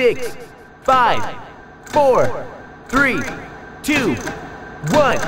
six, five, four, three, two, one.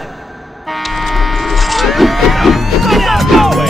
Hold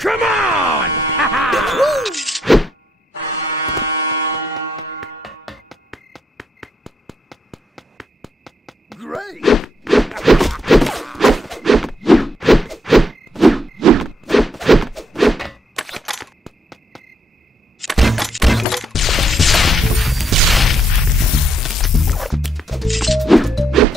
Come on!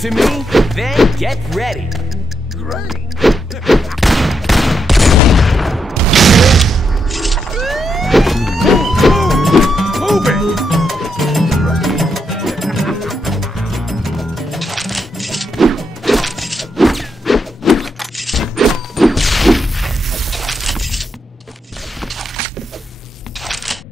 To me, then get ready. Great!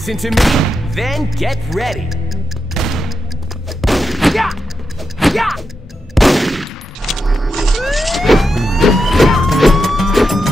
Listen to me, then get ready. Yeah! Yeah!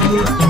Somebody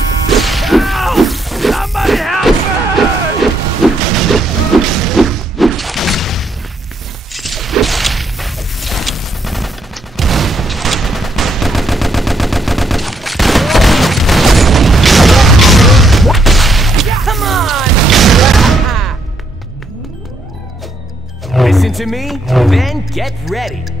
to me, then get ready.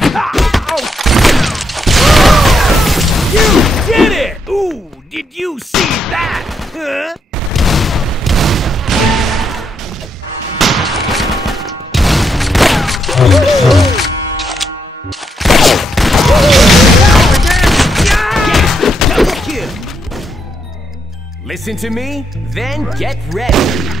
Listen to me, then get ready.